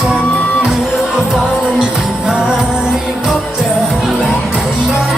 ฉันเมือก็ฟ้านมีมาให้พบเจอและตัวฉัน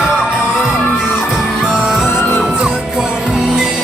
ตัเองอยู่ตั้มาเพื่เจอคนนี้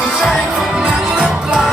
จะใช่คนนั้นหรือเปล่า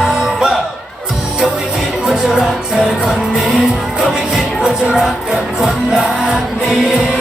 ก็ไม่คิดว่าจะรักเธอคนนี้ ก็ไม่คิดว่าจะรักกับคนแบบนี้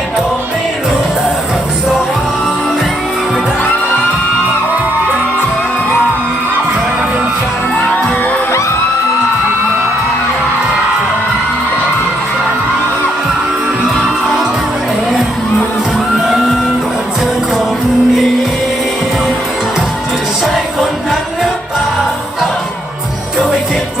อ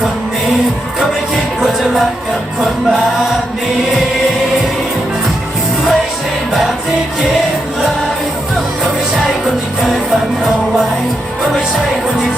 คนนี้ ก็ไม่คิดว่าจะรักกับคนแบบนี้ ไม่ใช่แบบที่คิดเลย ก็ไม่ใช่คนที่เคยฝันเอาไว้ ก็ไม่ใช่คนที่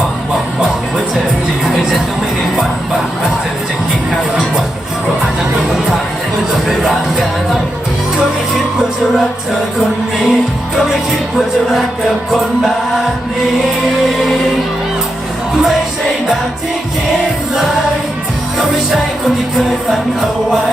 หวังหวังหวังว่าเธอจะอยู่กับฉันก็ไม่ได้ฝันฝันว่าเธอจะคิดข้างทุกวันเราอาจจะต้องทางแต่ก็จะไปรักกันก็ไม่คิดว่าจะรักเธอคนนี้ ก็ไม่คิดว่าจะรักกับคนแบบนี้ ไม่ใช่แบบที่คิดเลย ก็ไม่ใช่คนที่เคยฝันเอาไว้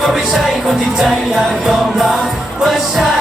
ก็ไม่ใช่คนที่ใจอยากยอมรับว่าใช่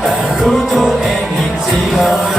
แต่รู้ตัวเองจริงๆว่า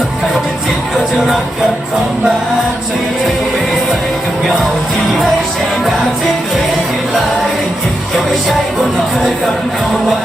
ที่ที่สุดใครไม่คิดก็จะรักกับคนแบบนี้เธอก็ไม่ได้ใส่กับเงาที่ไม่ใช่แบบที่เคยคิดเลยก็ไม่ใช่คนที่เคยกันเอาไว้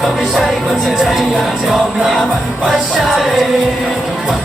ก็ไม่ใช่คนที่ใจอยากยอมรับว่าใช่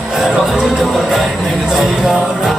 แต่เรารู้ตัวเองจริงๆว่ารั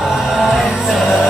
กเธอ